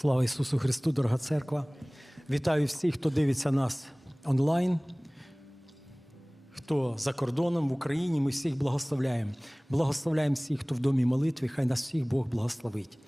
Слава Ісусу Христу, дорога церква. Вітаю всіх, хто дивиться нас онлайн, хто за кордоном в Україні. Ми всіх благословляємо. Благословляємо всіх, хто в домі молитви, хай нас всіх Бог благословить.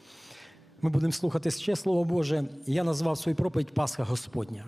Ми будемо слухати ще Слово Боже. Я назвав свою проповідь Пасха Господня.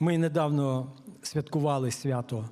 Ми недавно святкували свято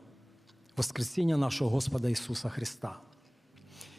Воскресіння нашого Господа Ісуса Христа.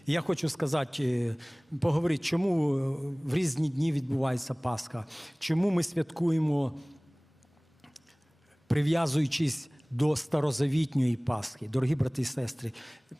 Я хочу сказати, е, поговорити, чому е, в різні дні відбувається Пасха, чому ми святкуємо, прив'язуючись до старозавітньої Пасхи. Дорогі брати і сестри,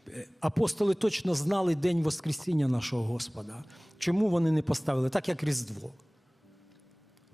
е, апостоли точно знали День Воскресіння нашого Господа. Чому вони не поставили? Так як Різдво.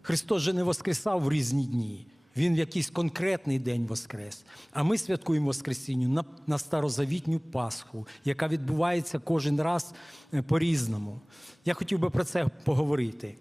Христос же не воскресав в різні дні. Він в якийсь конкретний день воскрес. А ми святкуємо Воскресінню на, на старозавітню Пасху, яка відбувається кожен раз е, по-різному. Я хотів би про це поговорити.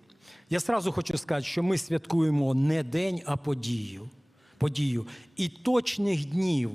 Я сразу хочу сказати, що ми святкуємо не день, а подію. подію. І точних днів,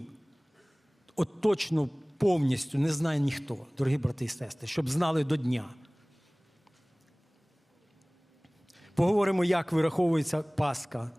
от точно повністю не знає ніхто, дорогі брати і сестри, щоб знали до дня. Поговоримо, як вираховується Пасха.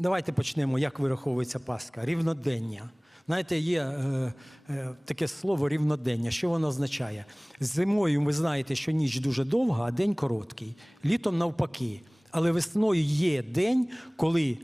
Давайте почнемо, як вираховується Пасха. Рівнодення. Знаєте, є е, е, таке слово рівнодення. Що воно означає? Зимою ви знаєте, що ніч дуже довга, а день короткий. Літом навпаки. Але весною є день, коли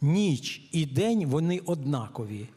ніч і день вони однакові.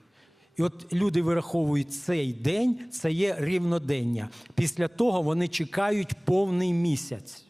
І от люди вираховують цей день, це є рівнодення. Після того вони чекають повний місяць.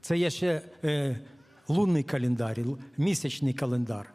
Це є ще е, лунний календар, місячний календар.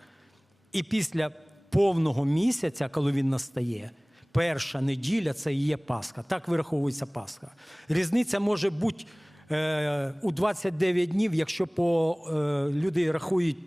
І після повного місяця, коли він настає, перша неділя це і є Пасха. Так вираховується Пасха. Різниця може бути е, у 29 днів, якщо по, е, люди рахують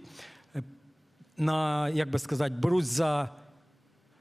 е, на, як би сказати, беруть за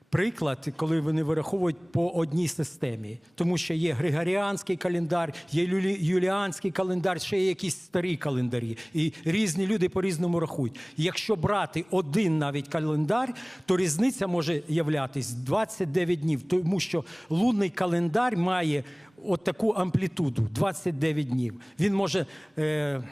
приклад, коли вони вираховують по одній системі. Тому що є Григоріанський календар, є Юліанський календар, ще є якісь старі календарі. І різні люди по-різному рахують. Якщо брати один навіть календар, то різниця може являтись 29 днів, тому що лунний календар має от таку амплітуду 29 днів. Він може е,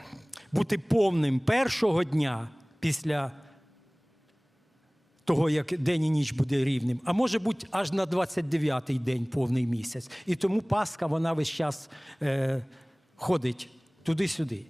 бути повним першого дня після того, як день і ніч буде рівним, а може бути аж на 29-й день повний місяць. І тому Пасха вона весь час е, ходить туди-сюди.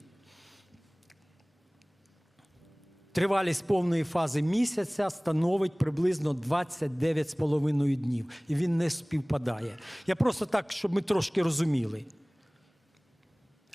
Тривалість повної фази місяця становить приблизно 29,5 днів. І він не співпадає. Я просто так, щоб ми трошки розуміли.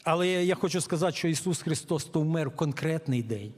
Але я хочу сказати, що Ісус Христос то вмер в конкретний день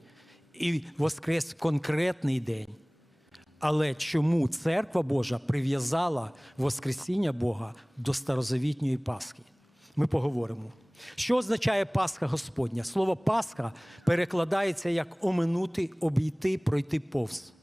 і воскрес в конкретний день. Але чому церква Божа прив'язала Воскресіння Бога до старозавітньої Пасхи? Ми поговоримо. Що означає Пасха Господня? Слово Пасха перекладається як оминути, обійти, пройти повз.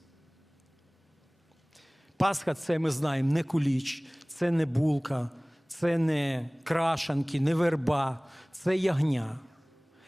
Пасха це ми знаємо не куліч, це не булка, це не крашанки, не верба, це ягня,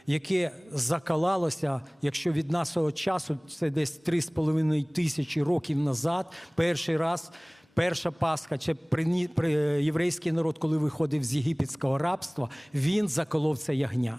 яке закалалося, якщо від нашого часу це десь 3,5 тисячі років назад, перший раз. Перша Пасха, чи при- єврейський народ, коли виходив з єгипетського рабства, він заколов це ягня.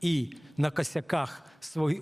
І на косяках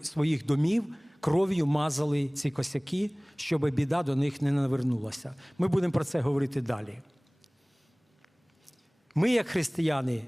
своїх домів кров'ю мазали ці косяки, щоб біда до них не навернулася. Ми будемо про це говорити далі. Ми, як християни,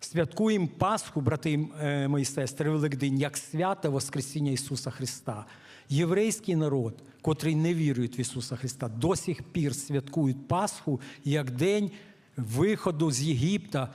святкуємо Пасху, брати е, мої сестри, Великдень, як свято Воскресіння Ісуса Христа. Єврейський народ, котрий не вірує в Ісуса Христа, до сих пір святкують Пасху як день виходу з Єгипта,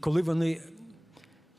коли вони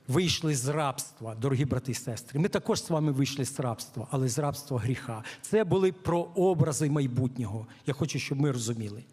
вийшли з рабства, дорогі брати і сестри. Ми також з вами вийшли з рабства, але з рабства гріха. Це були прообрази майбутнього. Я хочу, щоб ми розуміли.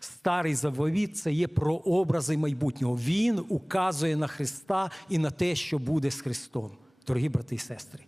Старий заповіт це є прообрази майбутнього. Він указує на Христа і на те, що буде з Христом, дорогі брати і сестри.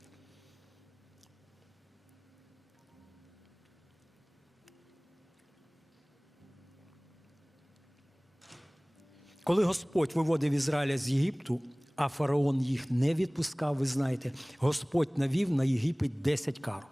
Коли Господь виводив Ізраїля з Єгипту, а фараон їх не відпускав, ви знаєте, Господь навів на Єгипет 10 кар.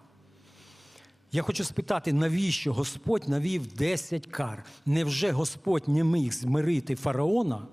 Я хочу спитати, навіщо Господь навів 10 кар? Невже Господь не міг змирити фараона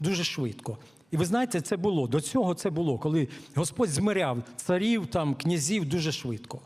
дуже швидко. І ви знаєте, це було. До цього це було, коли Господь змиряв царів, там, князів дуже швидко.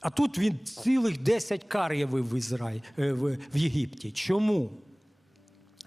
А тут він цілих 10 кар явив в, Ізраї, е, в, в Єгипті. Чому?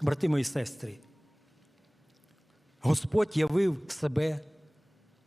Брати мої сестри, Господь явив себе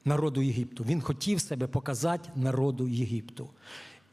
народу Єгипту. Він хотів себе показати народу Єгипту.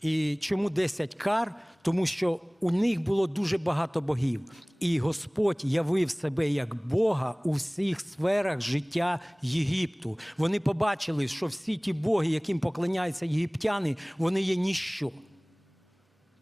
І чому 10 кар? Тому що у них було дуже багато богів. І Господь явив себе як Бога у всіх сферах життя Єгипту. Вони побачили, що всі ті боги, яким поклоняються єгиптяни, вони є ніщо.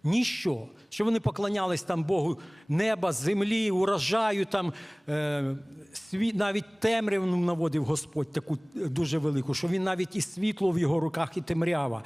Ніщо. Що вони поклонялись там Богу неба, землі, урожаю, там е, сві, навіть темряву наводив Господь таку дуже велику, що він навіть і світло в його руках, і темрява.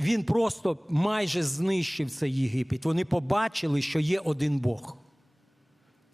Він просто майже знищив цей Єгипет. Вони побачили, що є один Бог.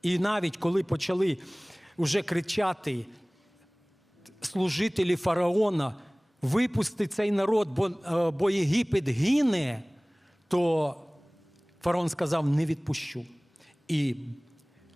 І навіть коли почали вже кричати служителі фараона, випусти цей народ, бо, е, бо Єгипет гине, то фараон сказав: не відпущу. І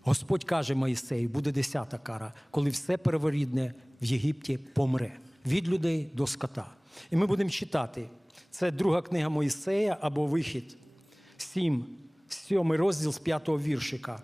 Господь каже Моїсею, буде десята кара, коли все перворідне в Єгипті помре від людей до скота. І ми будемо читати. Це друга книга Моїсея або вихід 7, 7 розділ з 5 віршика.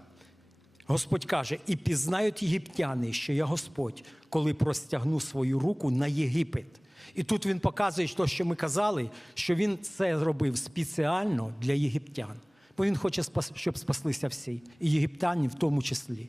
Господь каже: і пізнають єгиптяни, що я Господь, коли простягну свою руку на Єгипет. І тут він показує те, що ми казали, що він це зробив спеціально для єгиптян. Бо він хоче, щоб спаслися всі, і єгиптяні в тому числі.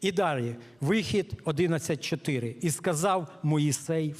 І далі, вихід 11.4. І сказав Моїсей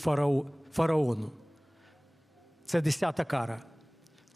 фараону. Це десята кара.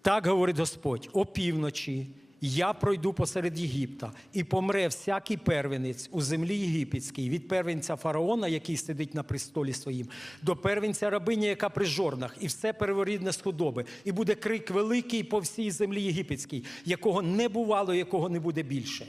Так говорить Господь, опівночі я пройду посеред Єгипта, і помре всякий первенець у землі єгипетській, від первенця фараона, який сидить на престолі своїм, до первенця рабині, яка при жорнах, і все перворідне з худоби. І буде крик великий по всій землі єгипетській, якого не бувало, якого не буде більше.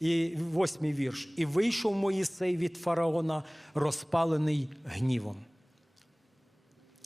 І восьмий вірш. І вийшов Моїсей від фараона, розпалений гнівом.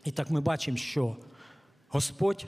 І так ми бачимо, що Господь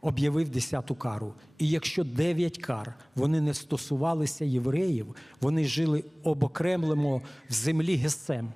об'явив десяту кару. І якщо дев'ять кар вони не стосувалися євреїв, вони жили обокремлемо в землі Гесем.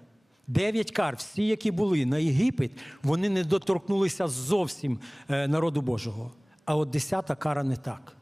Дев'ять кар, всі, які були на Єгипет, вони не доторкнулися зовсім е, народу Божого. А от десята кара не так.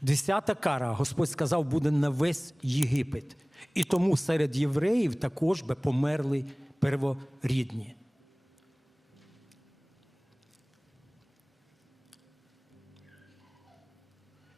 Десята кара, Господь сказав, буде на весь Єгипет. І тому серед євреїв також би померли перворідні.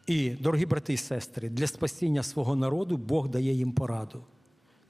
І, дорогі брати і сестри, для спасіння свого народу Бог дає їм пораду.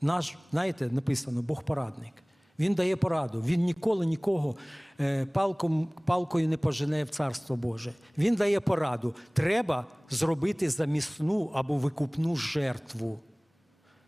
Наш, знаєте, написано Бог порадник. Він дає пораду. Він ніколи нікого е, палком, палкою не пожене в Царство Боже. Він дає пораду. Треба зробити замісну або викупну жертву.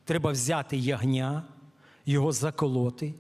Треба взяти ягня, його заколоти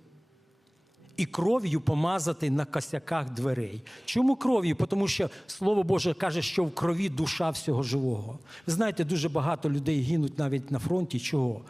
і кров'ю помазати на косяках дверей. Чому кров'ю? Тому що Слово Боже каже, що в крові душа всього живого. Ви знаєте, дуже багато людей гинуть навіть на фронті. Чого?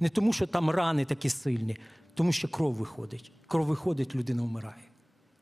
Не тому, що там рани такі сильні, тому що кров виходить. Кров виходить, людина вмирає.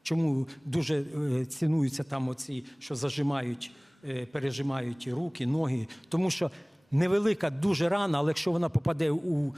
Чому дуже е, цінуються там оці, що зажимають, е, пережимають руки, ноги? Тому що невелика дуже рана, але якщо вона попаде у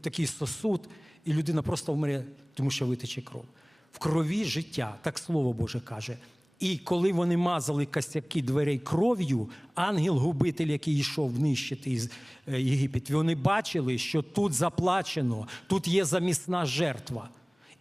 такий сосуд, і людина просто вмре, тому що витече кров. В крові життя, так слово Боже каже. І коли вони мазали костяки дверей кров'ю, ангел-губитель, який йшов нищити із е, Єгипет, вони бачили, що тут заплачено, тут є замісна жертва.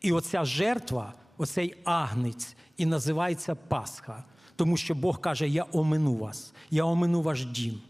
І оця жертва, оцей агнець, і називається Пасха. Тому що Бог каже: Я омину вас, я омину ваш дім.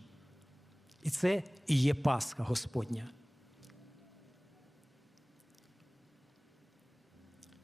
І це і є Пасха Господня.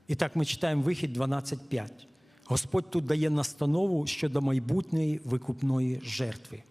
І так ми читаємо вихід 12.5. Господь тут дає настанову щодо майбутньої викупної жертви.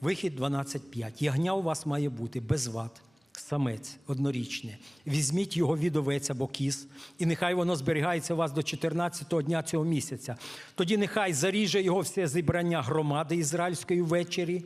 Вихід 12.5. Ягня у вас має бути без ват, самець однорічне. Візьміть його від овець або кіз, і нехай воно зберігається у вас до 14-го дня цього місяця. Тоді нехай заріже його все зібрання громади ізраїльської ввечері,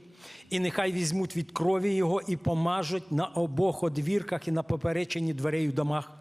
і нехай візьмуть від крові його і помажуть на обох одвірках і на попереченні дверей у домах,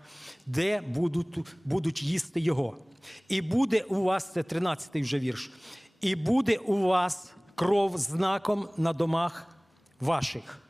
де будуть, будуть їсти його. І буде у вас, це 13-й вже вірш, і буде у вас кров знаком на домах ваших.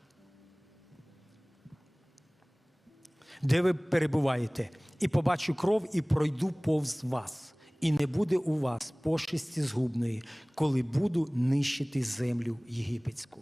Де ви перебуваєте, і побачу кров, і пройду повз вас, і не буде у вас пошесті згубної, коли буду нищити землю єгипетську.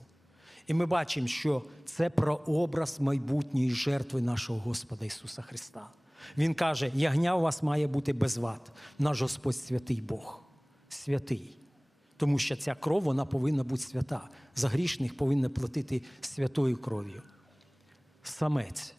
І ми бачимо, що це прообраз майбутньої жертви нашого Господа Ісуса Христа. Він каже: ягня у вас має бути без вад. Наш Господь святий Бог, святий. Тому що ця кров вона повинна бути свята. За грішних повинна платити святою кров'ю. Самець,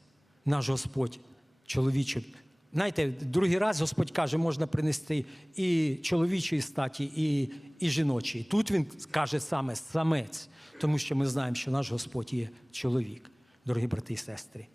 наш Господь, чоловічий. Знаєте, другий раз Господь каже, можна принести і чоловічої статі, і, і жіночої. Тут він каже саме самець, тому що ми знаємо, що наш Господь є чоловік, дорогі брати і сестри.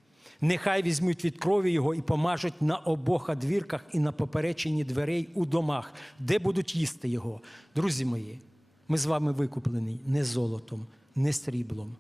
Нехай візьмуть від крові його і помажуть на обох одвірках і на поперечині дверей у домах, де будуть їсти його. Друзі мої, ми з вами викуплені не золотом, не сріблом,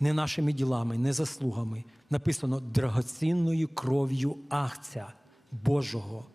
не нашими ділами, не заслугами. Написано драгоцінною кров'ю Ахця Божого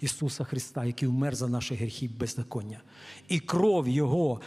Ісуса Христа, який вмер за наші гріхи і беззаконня. І кров Його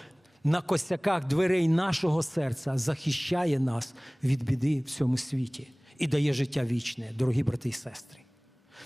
на косяках дверей нашого серця захищає нас від біди в цьому світі і дає життя вічне, дорогі брати і сестри.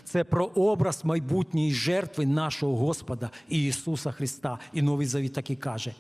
Це прообраз майбутньої жертви нашого Господа і Ісуса Христа. І Новий Завіт так і каже,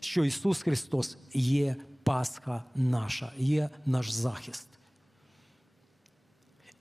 що Ісус Христос є Пасха наша, є наш захист.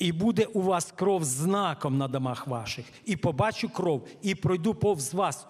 І буде у вас кров знаком на домах ваших, і побачу кров, і пройду повз вас.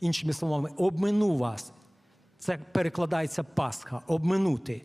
Іншими словами, обмину вас. Це перекладається Пасха, обминути.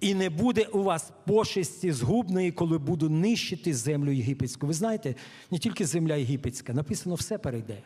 І не буде у вас пошесті згубної, коли буду нищити землю єгипетську. Ви знаєте, не тільки земля єгипетська, написано, все перейде.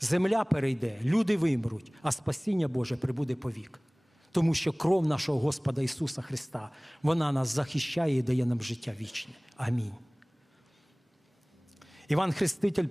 Земля перейде, люди вимруть, а спасіння Боже прибуде повік. Тому що кров нашого Господа Ісуса Христа, вона нас захищає і дає нам життя вічне. Амінь. Іван Хреститель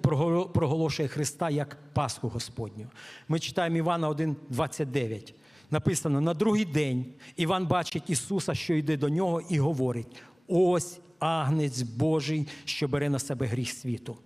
проголошує Христа як Пасху Господню. Ми читаємо Івана 1,29. Написано: на другий день Іван бачить Ісуса, що йде до нього, і говорить: ось агнець Божий, що бере на себе гріх світу.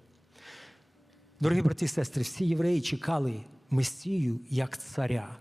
Дорогі брати і сестри, всі євреї чекали Месію як царя.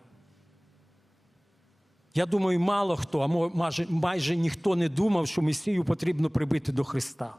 Я думаю, мало хто, а майже, майже ніхто не думав, що Месію потрібно прибити до Христа.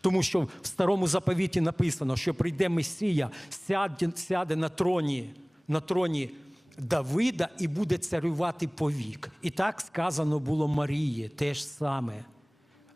Тому що в старому заповіті написано, що прийде Месія, сяде, сяде на троні, на троні Давида і буде царювати повік. І так сказано було Марії, те ж саме.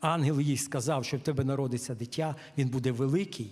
Ангел їй сказав, що в тебе народиться дитя, він буде великий,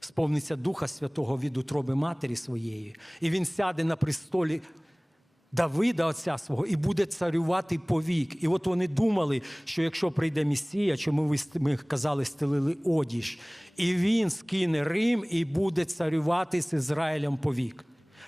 сповниться Духа Святого від утроби матері своєї, і він сяде на престолі Давида, отця свого, і буде царювати повік. І от вони думали, що якщо прийде Месія, чому ми казали, стелили одіж, і він скине Рим і буде царювати з Ізраїлем повік.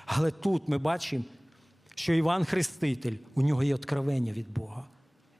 Але тут ми бачимо, що Іван Хреститель, у нього є откровення від Бога.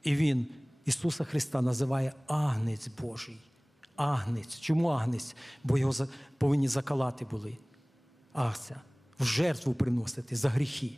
І він Ісуса Христа називає Агнець Божий. Агнець. Чому агнець? Бо його повинні закалати були. Агця, в жертву приносити за гріхи.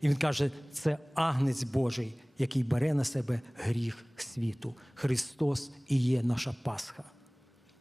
І він каже, це агнець Божий, який бере на себе гріх світу. Христос і є наша Пасха.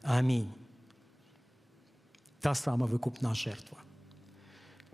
Амінь. Та сама викупна жертва.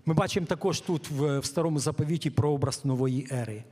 Ми бачимо також тут в, старому заповіті прообраз нової ери,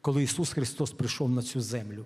коли Ісус Христос прийшов на цю землю.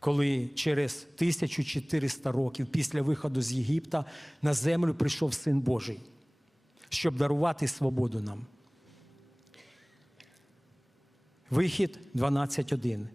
Коли через 1400 років після виходу з Єгипта на землю прийшов Син Божий, щоб дарувати свободу нам. Вихід 12.1.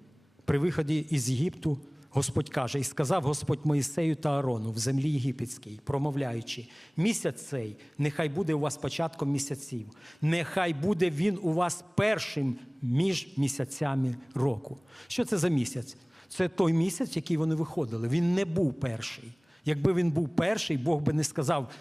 При виході із Єгипту Господь каже, і сказав Господь Моїсею та Арону в землі єгипетській, промовляючи, місяць цей, нехай буде у вас початком місяців, нехай буде він у вас першим між місяцями року. Що це за місяць? Це той місяць, який вони виходили. Він не був перший. Якби він був перший, Бог би не сказав.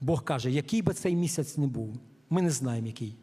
Бог каже, який би цей місяць не був. Ми не знаємо, який.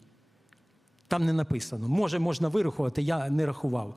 Там не написано. Може, можна вирахувати, я не рахував.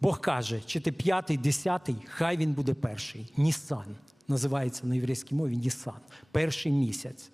Бог каже, чи ти п'ятий, десятий, хай він буде перший. Нісан. Називається на єврейській мові Нісан. Перший місяць.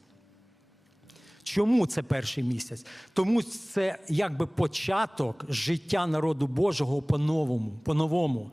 Чому це перший місяць? Тому це якби початок життя народу Божого по-новому. по-новому.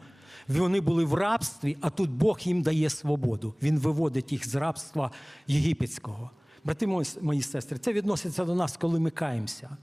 Вони були в рабстві, а тут Бог їм дає свободу. Він виводить їх з рабства єгипетського. Брати мої, сестри, це відноситься до нас, коли ми каємося.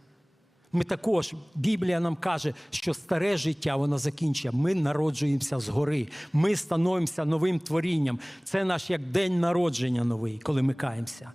Ми також, Біблія нам каже, що старе життя воно закінчує. Ми народжуємося згори. Ми становимося новим творінням. Це наш як день народження новий, коли ми каємося.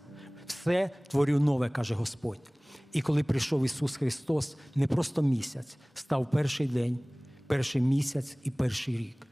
Все творю нове, каже Господь. І коли прийшов Ісус Христос, не просто місяць, став перший день, перший місяць і перший рік.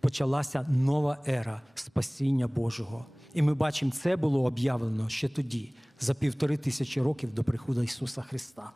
Почалася нова ера спасіння Божого. І ми бачимо, це було об'явлено ще тоді, за півтори тисячі років до приходу Ісуса Христа.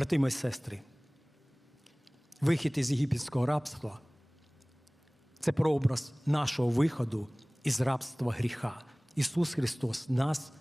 Брати мої сестри, вихід із єгипетського рабства це прообраз нашого виходу із рабства гріха. Ісус Христос нас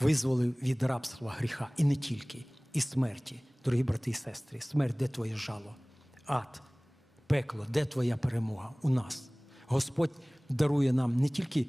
визволив від рабства гріха і не тільки, і смерті, дорогі брати і сестри. Смерть, де твоє жало? Ад, пекло, де твоя перемога? У нас. Господь дарує нам не тільки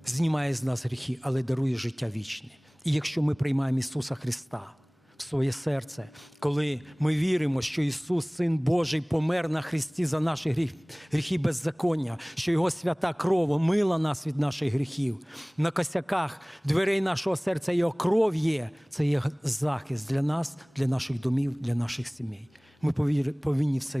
знімає з нас гріхи, але дарує життя вічне. І якщо ми приймаємо Ісуса Христа в своє серце, коли ми віримо, що Ісус, Син Божий, помер на Христі за наші гріх, гріхи беззаконня, що Його свята кров омила нас від наших гріхів, на косяках дверей нашого серця Його кров є, це є захист для нас, для наших домів, для наших сімей. Ми повинні в це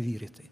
вірити.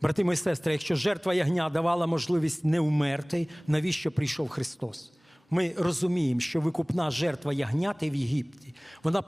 Брати мої сестри, якщо жертва ягня давала можливість не вмерти, навіщо прийшов Христос? Ми розуміємо, що викупна жертва ягняти в Єгипті вона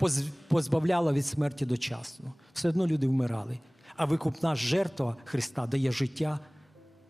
позбавляла від смерті дочасно. Все одно люди вмирали. А викупна жертва Христа дає життя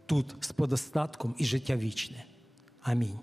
тут з подостатком і життя вічне. Амінь.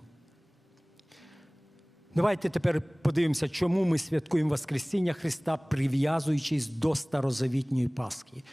Давайте тепер подивимося, чому ми святкуємо Воскресіння Христа, прив'язуючись до старозавітньої Пасхи.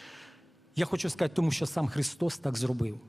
Я хочу сказати, тому що сам Христос так зробив.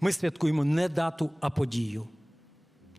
Ми святкуємо не дату, а подію.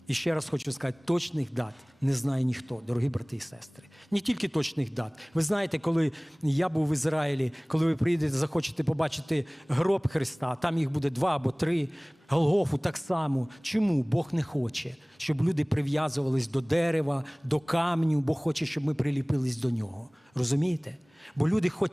І ще раз хочу сказати, точних дат не знає ніхто, дорогі брати і сестри. Не тільки точних дат. Ви знаєте, коли я був в Ізраїлі, коли ви приїдете, захочете побачити гроб Христа, там їх буде два або три, Голгофу так само. Чому Бог не хоче, щоб люди прив'язувались до дерева, до камню, Бог хоче, щоб ми приліпились до нього. Розумієте? Бо люди хоч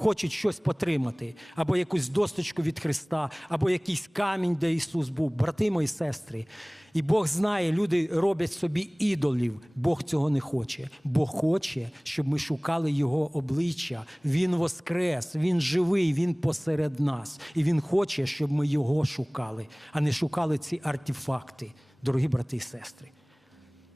хочуть щось потримати, або якусь досточку від Христа, або якийсь камінь, де Ісус був, брати мої сестри. І Бог знає, люди роблять собі ідолів. Бог цього не хоче. Бог хоче, щоб ми шукали Його обличчя. Він воскрес, Він живий, Він посеред нас. І Він хоче, щоб ми Його шукали, а не шукали ці артефакти, дорогі брати і сестри.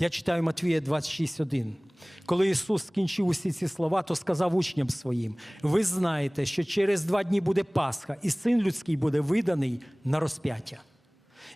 Я читаю Матвія 26.1. Коли Ісус скінчив усі ці слова, то сказав учням своїм: ви знаєте, що через два дні буде Пасха, і син людський буде виданий на розп'яття.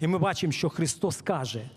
І ми бачимо, що Христос каже.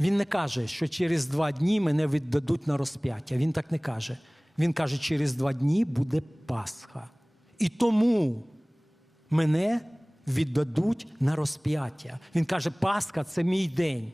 Він не каже, що через два дні мене віддадуть на розп'яття. Він так не каже. Він каже, через два дні буде Пасха. І тому мене віддадуть на розп'яття. Він каже, Пасха це мій день.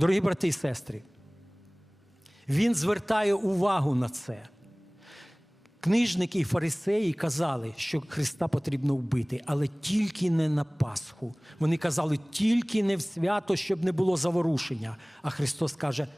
Дорогі брати і сестри, він звертає увагу на це. Книжники і фарисеї казали, що Христа потрібно вбити, але тільки не на Пасху. Вони казали, тільки не в свято, щоб не було заворушення. А Христос каже,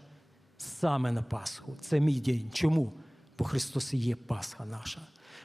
саме на Пасху. Це мій день. Чому? Бо Христос і є Пасха наша.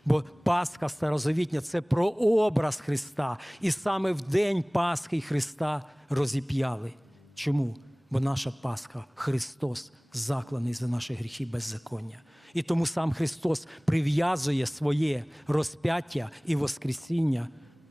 Бо Пасха старозавітня це прообраз Христа. І саме в день Пасхи Христа розіп'яли. Чому? Бо наша Пасха Христос закланий за наші гріхи беззаконня. І тому сам Христос прив'язує своє розп'яття і Воскресіння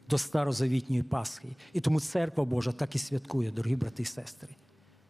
до старозавітньої Пасхи. І тому церква Божа так і святкує, дорогі брати і сестри.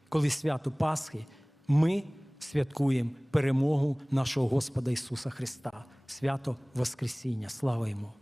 Коли свято Пасхи, ми святкуємо перемогу нашого Господа Ісуса Христа, свято Воскресіння. Слава Йому!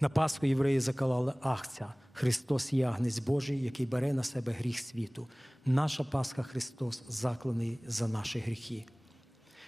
На Пасху євреї заколали ахця. Христос Ягнець Божий, який бере на себе гріх світу. Наша Пасха Христос закланий за наші гріхи.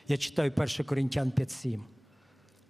Я читаю 1 Коринтян 5.7.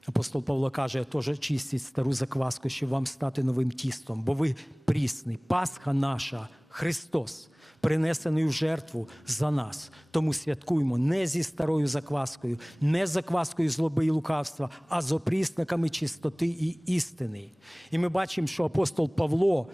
Апостол Павло каже, теж чистіть стару закваску, щоб вам стати новим тістом, бо ви прісний. Пасха наша, Христос, принесений в жертву за нас. Тому святкуємо не зі старою закваскою, не з закваскою злоби і лукавства, а з опрісниками чистоти і істини. І ми бачимо, що апостол Павло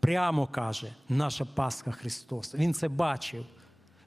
прямо каже, наша Пасха Христос. Він це бачив.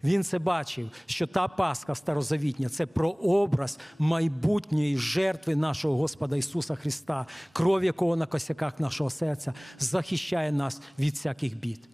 Він це бачив, що та Пасха старозавітня це прообраз майбутньої жертви нашого Господа Ісуса Христа, кров якого на косяках нашого серця захищає нас від всяких бід.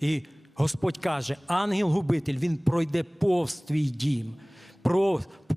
І Господь каже: ангел-губитель, він пройде повз твій дім,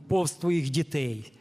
повз твоїх дітей.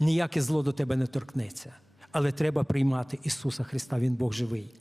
Ніяке зло до тебе не торкнеться. Але треба приймати Ісуса Христа, Він Бог живий.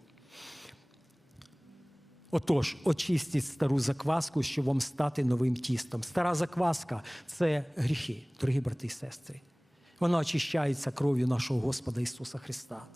Отож, очистіть стару закваску, щоб вам стати новим тістом. Стара закваска це гріхи, дорогі брати і сестри. Вона очищається кров'ю нашого Господа Ісуса Христа.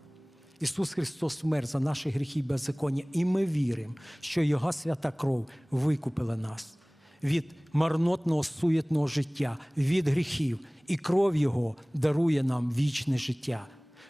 Ісус Христос вмер за наші гріхи і беззаконня, і ми віримо, що Його свята кров викупила нас від марнотного суєтного життя, від гріхів, і кров Його дарує нам вічне життя.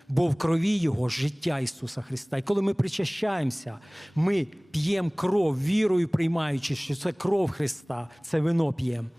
Бо в крові Його життя Ісуса Христа. І коли ми причащаємося, ми п'ємо кров, вірою приймаючи, що це кров Христа, це вино п'ємо,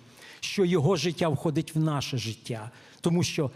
що Його життя входить в наше життя. Тому що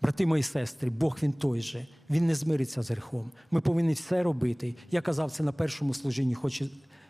Брати мої сестри, Бог він той же, Він не змириться з гріхом. Ми повинні все робити. Я казав це на першому служінні, хочу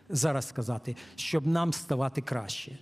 зараз сказати, щоб нам ставати краще.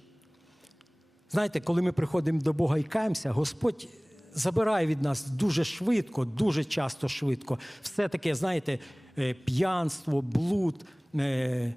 Знаєте, коли ми приходимо до Бога і каємося, Господь забирає від нас дуже швидко, дуже часто швидко. Все таке, знаєте, е, п'янство, блуд, е,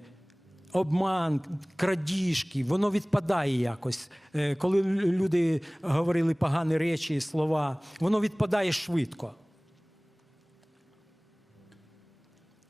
обман, крадіжки, воно відпадає якось. Е, Коли люди говорили погані речі, слова, воно відпадає швидко.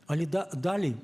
Але далі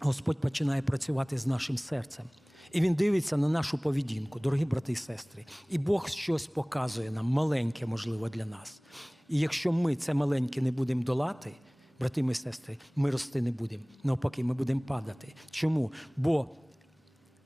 Господь починає працювати з нашим серцем. І він дивиться на нашу поведінку, дорогі брати і сестри. І Бог щось показує нам, маленьке, можливо, для нас. І якщо ми це маленьке не будемо долати, брати і сестри, ми рости не будемо. Навпаки, ми будемо падати. Чому? Бо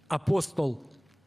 апостол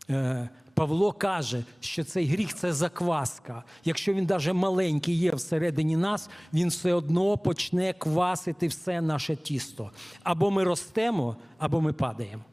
е, Павло каже, що цей гріх це закваска. Якщо він навіть маленький є всередині нас, він все одно почне квасити все наше тісто. Або ми ростемо, або ми падаємо.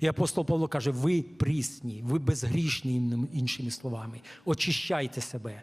І апостол Павло каже: ви прісні, ви безгрішні, іншими словами. Очищайте себе.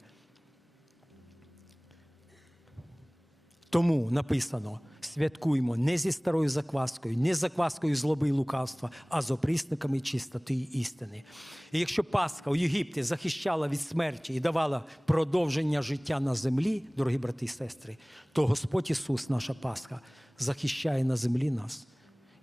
Тому написано: святкуємо не зі старою закваскою, не з закваскою злоби і лукавства, а з опрісниками чистоти і істини. І якщо Пасха у Єгипті захищала від смерті і давала продовження життя на землі, дорогі брати і сестри, то Господь Ісус, наша Пасха, захищає на землі нас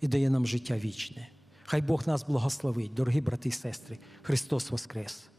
і дає нам життя вічне. Хай Бог нас благословить, дорогі брати і сестри. Христос Воскрес!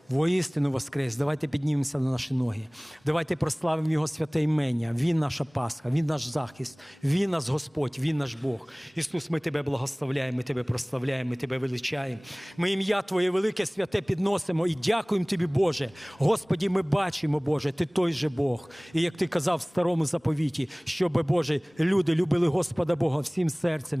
Воістину воскрес. Давайте піднімемося на наші ноги. Давайте прославимо Його святе імення. Він наша Пасха, Він наш захист, Він наш Господь, Він наш Бог. Ісус, ми Тебе благословляємо, ми Тебе прославляємо, ми Тебе величаємо. Ми ім'я Твоє велике святе підносимо і дякуємо Тобі, Боже. Господі, ми бачимо, Боже, Ти той же Бог. І як Ти казав в старому заповіті, щоб, Боже, люди любили Господа Бога всім серцем,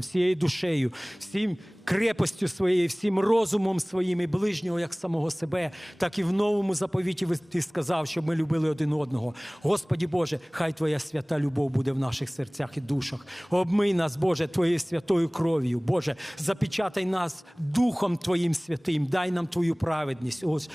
всією душею, всім крепостю своєю, всім розумом своїм і ближнього, як самого себе, так і в новому заповіті ти сказав, щоб ми любили один одного. Господі Боже, хай Твоя свята любов буде в наших серцях і душах. Обмий нас, Боже, Твоєю святою кров'ю. Боже, запечатай нас Духом Твоїм святим. Дай нам Твою праведність. Ось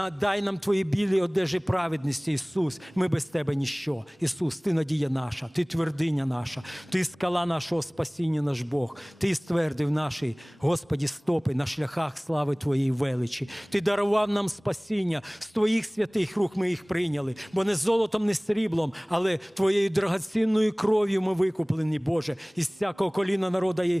дай нам Твої білі одежі праведності, Ісус. Ми без Тебе ніщо. Ісус, Ти надія наша, Ти твердиня наша, Ти скала нашого спасіння, наш Бог. Ти ствердив наші, Господі, стопи на шляхах слави Твоєї величі. Ти дарував нам спасіння. З Твоїх святих рук ми їх прийняли, бо не золотом, не сріблом, але Твоєю драгоцінною кров'ю ми викуплені, Боже. Із всякого коліна народа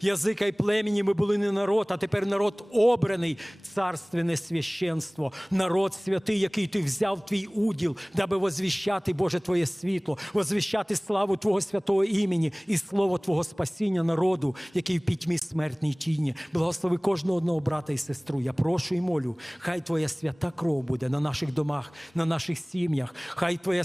язика і племені ми були не народ, а тепер народ обраний, царственне священство, народ святий, який ти взяв твій уділ, даби возвіщати, Боже, Твоє світло, возвіщати славу Твого святого імені і слово Твого спасіння народу, який в пітьмі смертній тіні. Благослови кожного одного брата і сестру. Я прошу і молю, хай Твоя свята кров буде на наших домах, на наших сім'ях. Хай Твоя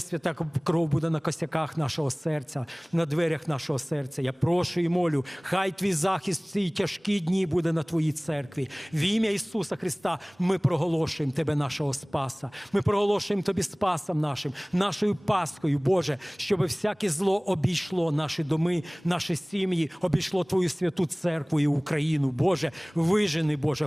свята кров буде на косяках нашого серця, на дверях нашого серця. Я прошу і молю, хай твій захист в ці тяжкі дні буде на Твоїй церкві. В ім'я Ісуса Христа ми проголошуємо Тебе, нашого Спаса. Ми проголошуємо Тобі Спасом нашим, нашою Паскою, Боже, щоб всяке зло обійшло наші доми, наші сім'ї, обійшло Твою святу церкву і Україну, Боже, вижени, Боже,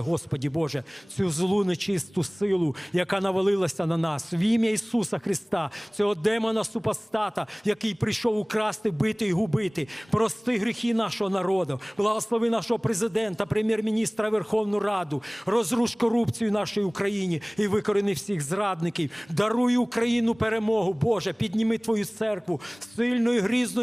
Господі Боже, цю злу нечисту силу, яка навалилася на нас. В ім'я Ісуса Христа, цього демона супостата, який прийшов украсти, бити і губити. Прости гріхи нашого народу, благослови нашого президента, прем'єр-міністра, Верховну Раду, розруш корупцію в нашій Україні і викорени всіх зрадників. Даруй Україну перемогу, Боже, підніми Твою церкву, сильну і грізну,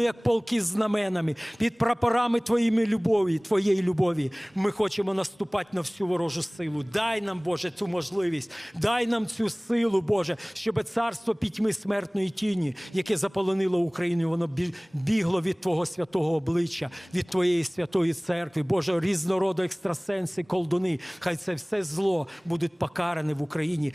як полки з знаменами, під прапорами Твоїми любові, Твоєї любові. Ми хочемо наступати на всю ворожу силу. Дай нам, Боже, цю можливість, дай нам цю силу, Боже, щоб царство пітьми смертної тіні, яке заполонило Україну, воно бігло від Твого святого обличчя, від Твоєї святої церкви. Боже, різнороду екстрасенси, колдуни. Хай це все зло буде покаране в Україні.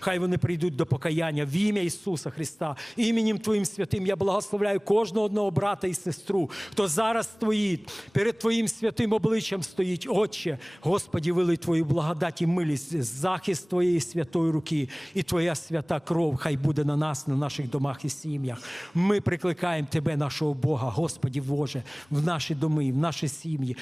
Хай вони прийдуть до покаяння в ім'я Ісуса Христа. Іменем Твоїм святим я благословляю кожного одного брата і сестру, хто зараз стоїть перед Твоїм святим обличчям стоїть. Отче, Господі, вели Твою благодать і милість, захист Твоєї святої руки і Твоя свята кров. Хай буде на нас, на наших домах і сім'ях. Ми прикликаємо Тебе, нашого Бога, Господі Боже, в наші доми, в наші сім'ї,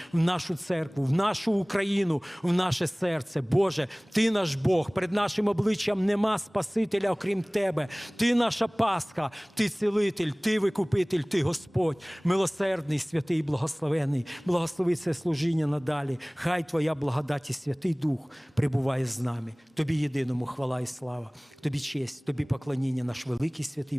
в нашу церкву, в нашу Україну, в наше серце. Боже, Ти наш Бог, перед нашим обличчям нема Спасителя, окрім Тебе. Ти наша Пасха, Ти цілитель, Ти викупитель, Ти Господь, милосердний, святий, благословений. Благослови це служіння надалі. Хай Твоя благодать і Святий Дух прибуває з нами. Тобі єдиному хвала і слава, Тобі честь, Тобі поклоніння, наш великий святий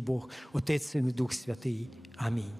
Бог, Отець Син і Дух Святий. Амінь.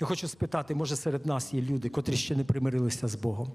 Я хочу спитати, може серед нас є люди, котрі ще не примирилися з Богом.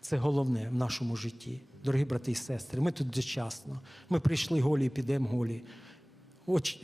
Це головне в нашому житті. Дорогі брати і сестри, ми тут дочасно. Ми прийшли голі і підемо голі.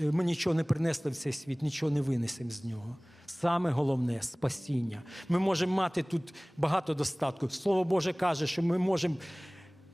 Ми нічого не принесли в цей світ, нічого не винесемо з нього. Саме головне спасіння. Ми можемо мати тут багато достатку. Слово Боже каже, що ми можемо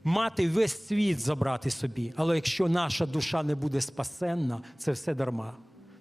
мати весь світ забрати собі. Але якщо наша душа не буде спасенна, це все дарма.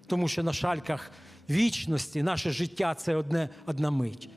Тому що на шальках вічності наше життя це одне, одна мить.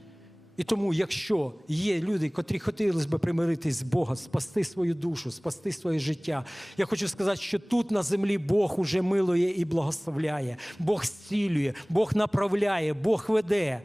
І тому, якщо є люди, котрі хотіли би примиритись з Богом, спасти свою душу, спасти своє життя, я хочу сказати, що тут на землі Бог уже милує і благословляє, Бог зцілює, Бог направляє, Бог веде.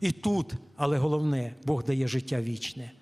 І тут, але головне, Бог дає життя вічне.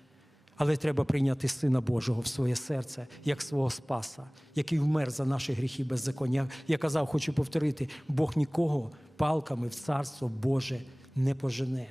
Але треба прийняти Сина Божого в своє серце, як свого Спаса, який вмер за наші гріхи беззаконня. Я казав, хочу повторити: Бог нікого палками в царство Боже не пожене.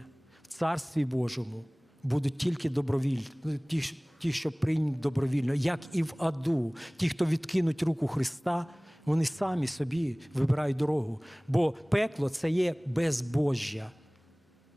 Царстві Божому будуть тільки добровільні, ті, ті, що прийняті добровільно, як і в аду. Ті, хто відкинуть руку Христа, вони самі собі вибирають дорогу. Бо пекло це є безбожжя.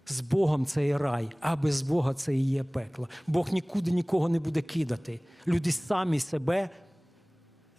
З Богом це є рай, а без Бога це і є пекло. Бог нікуди нікого не буде кидати. Люди самі себе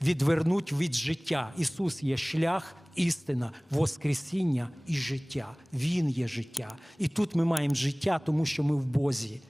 відвернуть від життя. Ісус є шлях, істина, воскресіння і життя. Він є життя. І тут ми маємо життя, тому що ми в Бозі.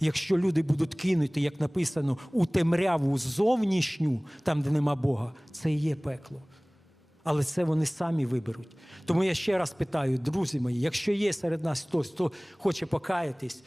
Якщо люди будуть кинути, як написано, у темряву зовнішню, там, де нема Бога, це і є пекло. Але це вони самі виберуть. Тому я ще раз питаю, друзі мої, якщо є серед нас хтось, хто хоче покаятись,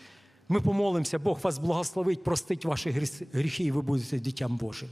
ми помолимося, Бог вас благословить, простить ваші гріхи, і ви будете дітям Божим.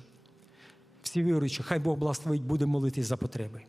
Всі віруючі, хай Бог благословить, буде молитись за потреби.